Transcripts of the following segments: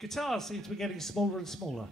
Guitars seem to be getting smaller and smaller.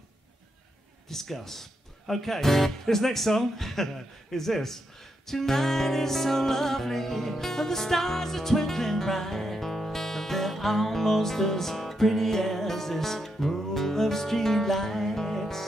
Discuss. Okay, this next song is this. Tonight is so lovely, and the stars are twinkling bright, and they're almost as pretty as this row of streetlights.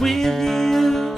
With you,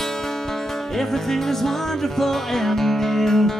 everything is wonderful and new.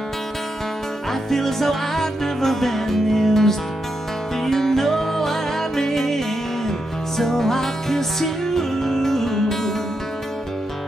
I feel as though I've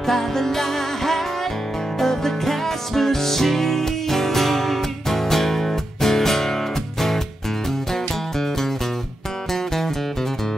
by the light of the cash machine.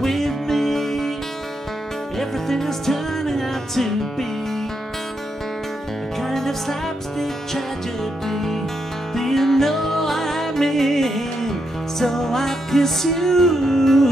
With me, everything is turning out to be a kind of slapstick tragedy. Do you know I mean? So I kiss you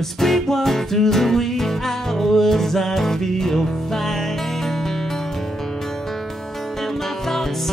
As we walk through the wee hours, I feel fine. And my thoughts,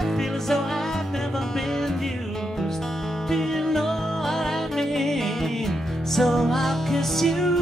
I feel as though I've never been used. Do you know what I mean? So I'll kiss you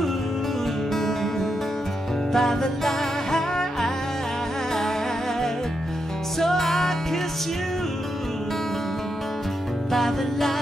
by the light. So I kiss you by the light.